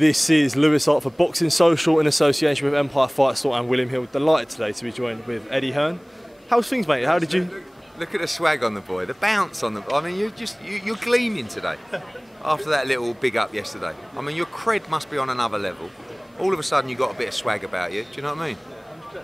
This is Louis Hart for Boxing Social in association with Empire Fight Store and William Hill. Delighted today to be joined with Eddie Hearn. How's things, mate? How did you? Look, at the swag on the boy, the bounce on the. I mean, you're just you, you're gleaming today. After that little big up yesterday, I mean, your cred must be on another level. All of a sudden, you got a bit of swag about you. Do you know what I mean?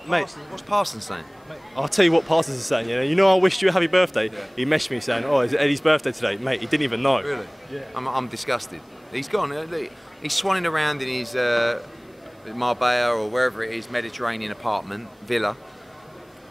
Mate, What's Parsons saying? I'll tell you what Parsons is saying. You know, you know, I wished you a happy birthday. He messaged me saying, "Oh, is it Eddie's birthday today, mate?" He didn't even know. Really? Yeah. I'm, I'm disgusted. He's gone. uh, He's swanning around in his uh, Marbella or wherever it is, Mediterranean apartment, villa.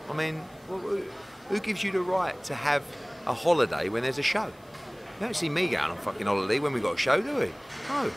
I mean, wh- wh- who gives you the right to have a holiday when there's a show? You don't see me going on fucking holiday when we've got a show, do we? No.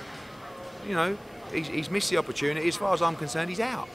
You know, he's, he's missed the opportunity. As far as I'm concerned, he's out.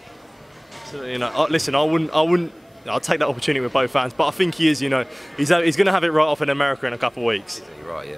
So, you know, uh, listen, I wouldn't, I wouldn't. I'll take that opportunity with both fans, but I think he is. You know, he's he's going to have it right off in America in a couple of weeks. Right, yeah.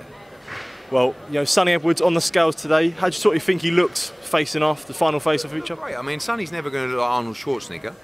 Well, you know, Sunny Edwards on the scales today. How do you sort of think he looks facing off the final face of each other? Great. I mean, Sunny's never going to look like Arnold Schwarzenegger,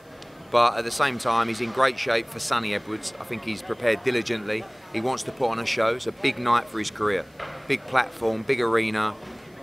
but at the same time, he's in great shape for Sunny Edwards. I think he's prepared diligently. He wants to put on a show. It's a big night for his career. Big platform, big arena.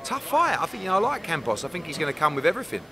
Tough fight. I think, you know, I like Campos. I think he's going to come with everything.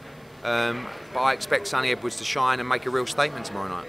Um, but I expect Sunny Edwards to shine and make a real statement tomorrow night.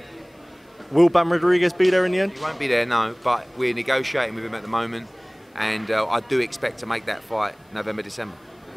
Will Bam Rodriguez be there in the end? He won't be there, no, but we're negotiating with him at the moment, and uh, I do expect to make that fight November, December.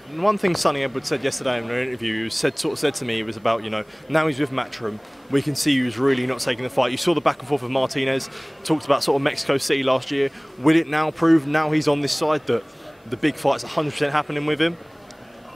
And One thing Sunny Edwards said yesterday in an interview, he said sort of said to me, was about you know now he's with Matchroom, we can see he's really not taking the fight. You saw the back and forth of Martinez, talked about sort of Mexico City last year. Will it now prove now he's on this side that the big fight's 100% happening with him?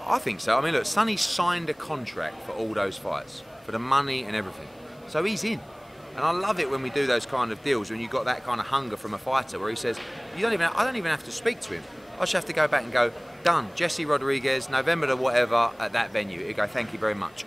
I think so. I mean, look, Sunny signed a contract for all those fights, for the money and everything. So he's in. And I love it when we do those kind of deals, when you've got that kind of hunger from a fighter where he says, you don't even, I don't even have to speak to him. I just have to go back and go, done, Jesse Rodriguez, November to whatever at that venue. He'd go, thank you very much.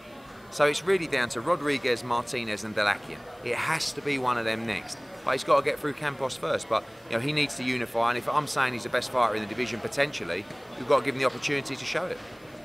So it's really down to Rodriguez, Martinez, and Dalakian. It has to be one of them next. But he's got to get through Campos first. But you know, he needs to unify. And if I'm saying he's the best fighter in the division potentially, we've got to give him the opportunity to show it.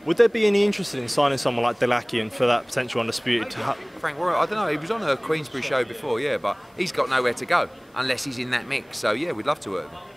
Would there be any interest in signing someone like Dalakian for that potential undisputed? Frank Warren, I don't know. He was on a Queensberry show before, yeah, but he's got nowhere to go unless he's in that mix. So yeah, we'd love to work with him.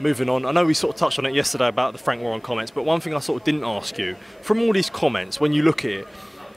Moving on, I know we sort of touched on it yesterday about the Frank Warren comments, but one thing I sort of didn't ask you from all these comments, when you look at it,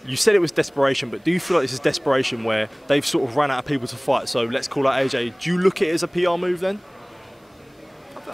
you said it was desperation, but do you feel like this is desperation where they've sort of ran out of people to fight? So let's call out AJ. Do you look at it as a PR move then?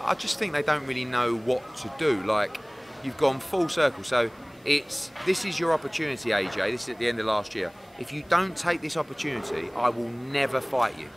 I just think they don't really know what to do. Like, you've gone full circle. So it's this is your opportunity, AJ. This is at the end of last year. If you don't take this opportunity, I will never fight you.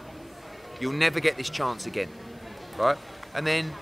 You'll never get this chance again, right? And then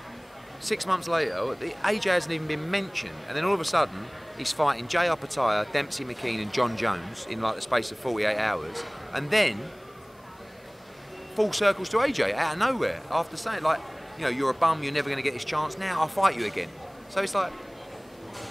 six months later, the AJ hasn't even been mentioned, and then all of a sudden he's fighting Jai Opetaia, Demsey McKean, and Jon Jones in like the space of 48 hours, and then full circles to AJ out of nowhere after saying like, you know, you're a bum, you're never going to get this chance. Now I'll fight you again. So it's like,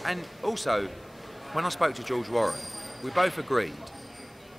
and also, when I spoke to George Warren, we both agreed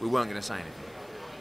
we weren't going to say anything.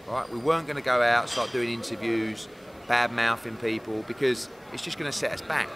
Right? We weren't going to go out, start doing interviews, bad mouthing people because it's just going to set us back.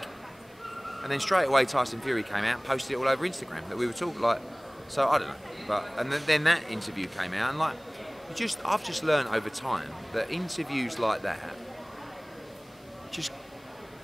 And then straight away, Tyson Fury came out and posted it all over Instagram that we were talking like. So I don't know, but and then, that interview came out and like, you just I've just learned over time that interviews like that just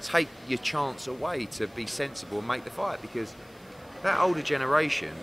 take your chance away to be sensible and make the fight because that older generation,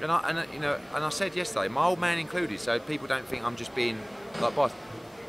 and I, and you know, and I said yesterday, my old man included, so people don't think I'm just being like boss.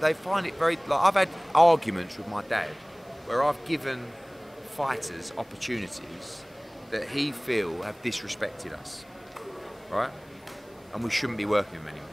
They find it very like I've had arguments with my dad where I've given fighters opportunities that he feel have disrespected us, right? And we shouldn't be working with him anymore.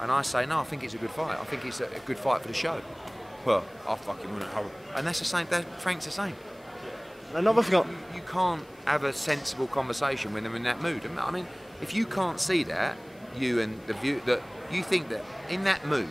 And I say, no, I think it's a good fight. I think it's a, good fight for the show. Well, I fucking wouldn't. And that's the same. That, Frank's the same Another thing, I, you, you can't have a sensible conversation when they're in that mood. I mean, if you can't see that, you and the view that you think that in that mood,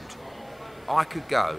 I could go,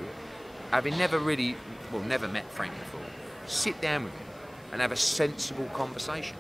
having never really, well, never met Frank before, sit down with him and have a sensible conversation.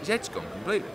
His head's gone completely.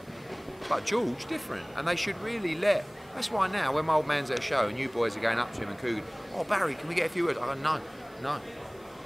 But George, different, and they should really let. That's why now, when my old man's at a show and you boys are going up to him and cooing, oh Barry, can we get a few words? I go, no, no.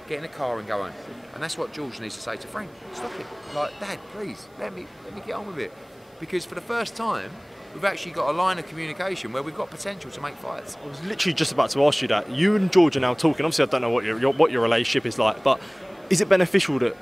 Get in the car and go home. And that's what George needs to say to Frank. Stop it. Like, Dad, please, let me let me get on with it. Because for the first time, we've actually got a line of communication where we've got potential to make fights. I was literally just about to ask you that. You and George are now talking. Obviously, I don't know what your, your what your relationship is like, but is it beneficial that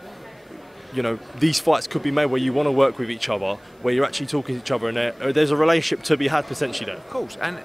you know these fights could be made where you want to work with each other, where you're actually talking to each other, and there, uh, there's a relationship to be had potentially there. Of course, and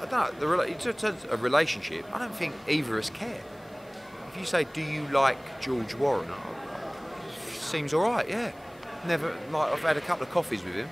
I don't know, the, in terms of a relationship, I don't think either of us care. If you say, "Do you like George Warren?" Oh, seems all right, yeah. Never like I've had a couple of coffees with him.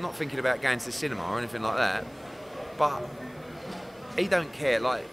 Not thinking about going to the cinema or anything like that, but he don't care. Like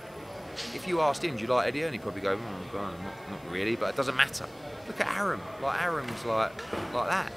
if you asked him, "Do you like Eddie?" and he'd probably go, mm, not, "Not really," but it doesn't matter. Look at Arum. Like Arum's like like that.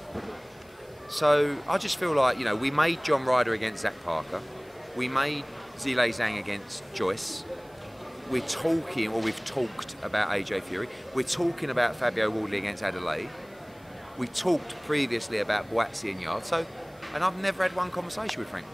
So I just feel like you know we made John Ryder against Zach Parker, we made Zhilei Zhang against Joyce. We're talking, or we've talked about AJ Fury. We're talking about Fabio Wardley against Adeleye. We talked previously about Buatsi and Yarde. So, and I've never had one conversation with Frank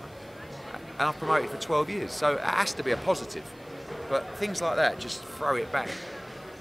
and I've promoted for 12 years. So it has to be a positive. But things like that just throw it back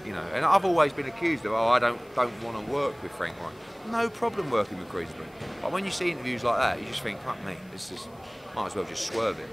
you know. And I've always been accused of, oh, I don't don't want to work with Frank Warren. No problem working with Griezmann. But when you see interviews like that, you just think, fuck me, this is might as well just swerve it.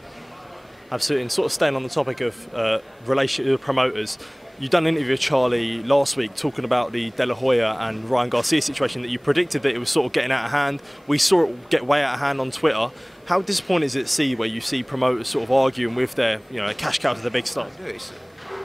Absolutely. And sort of staying on the topic of uh, relationship with promoters, you've done an interview with Charlie last week talking about the De La Hoya and Ryan Garcia situation that you predicted that it was sort of getting out of hand. We saw it get way out of hand on Twitter. How disappointing is it to see where you see promoters sort of arguing with their, you know, cash cow to the big stars?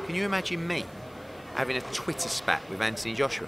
Can you imagine me having a Twitter spat with Anthony Joshua,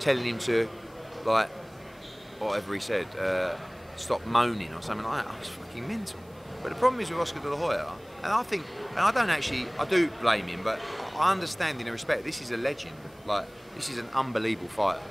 telling him to, like, whatever he said, uh, stop moaning or something like that. I was fucking mental. But the problem is with Oscar De La Hoya, and I think, and I don't actually, I do blame him, but I understand in a respect, this is a legend. Like, this is an unbelievable fighter.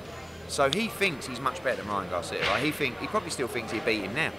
So he thinks he's much better than Ryan Garcia. Like, he think he probably still thinks he'd beat him now.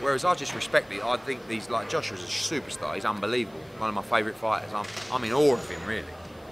Whereas I just respect it. I think these like Joshua's a superstar. He's unbelievable. One of my favourite fighters. I'm, I'm in awe of him really.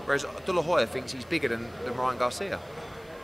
Whereas De La Hoya thinks he's bigger than, than Ryan Garcia.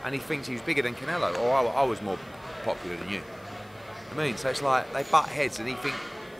And he thinks he's bigger than Canelo. Or I, I was more popular than you. I mean, so it's like they butt heads and he think,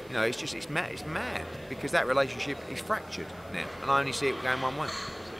you know, it's just, it's mad, it's mad. Because that relationship is fractured now. And I only see it going one way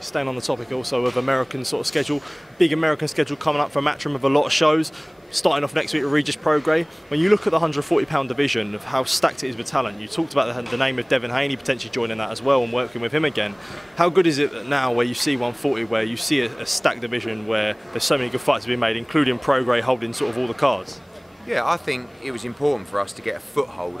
staying on the topic also of American sort of schedule, big American schedule coming up for Matchroom with a lot of shows. Starting off next week with Regis Prograis. When you look at the 140 pound division of how stacked it is with talent, you talked about the, the, name of Devin Haney potentially joining that as well and working with him again. How good is it now where you see 140, where you see a, a stacked division where there's so many good fights being made, including Prograis holding sort of all the cards? Yeah, I think it was important for us to get a foothold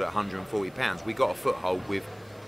at 140 pounds. We got a foothold with,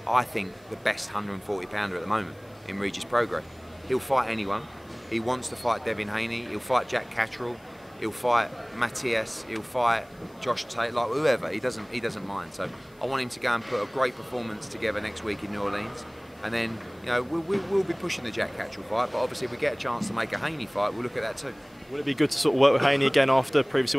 I think, the best 140 pounder at the moment in Regis Prograis. He'll fight anyone. He wants to fight Devin Haney. He'll fight Jack Catterall. He'll fight Matthias. He'll fight Josh Taylor. Like whoever. He doesn't. He doesn't mind. So I want him to go and put a great performance together next week in New Orleans. And then, you know, we'll, we, will be pushing the Jack Catterall fight. But obviously, if we get a chance to make a Haney fight, we'll look at that too. Would it be good to sort of work with Haney again after previously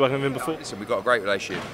working with him before? Listen, we've got a great relationship.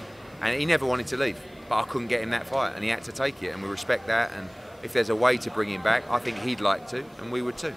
And he never wanted to leave. But I couldn't get him that fight. And he had to take it. And we respect that. And if there's a way to bring him back, I think he'd like to. And we would too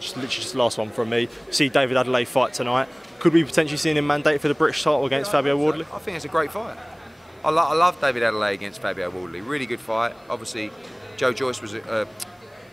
just literally just the last one from me. See David Adeleye fight tonight. Could we potentially see him mandate for the British title against yeah, Fabio Wardley? I think it's a great fight. I, lo- I, love David Adeleye against Fabio Wardley. Really good fight. Obviously, Joe Joyce was a, uh,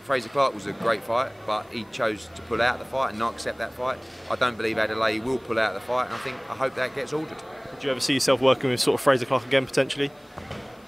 Frazer Clarke was a great fight, but he chose to pull out the fight and not accept that fight. I don't believe Adeleye will pull out the fight, and I think I hope that gets ordered. Did you ever see yourself working with sort of Frazer Clarke again potentially?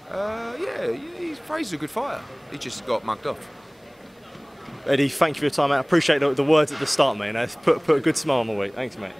Uh, yeah, Frazer's a good fighter. He just got mugged off. Eddie, thank you for your time, mate. I appreciate the, the words at the start, mate. Put, put a good smile on my way. Thanks, mate.